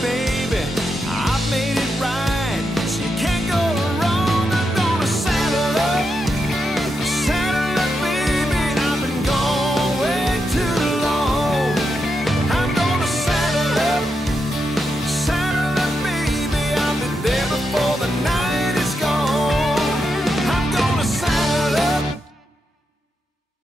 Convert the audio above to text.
Baby.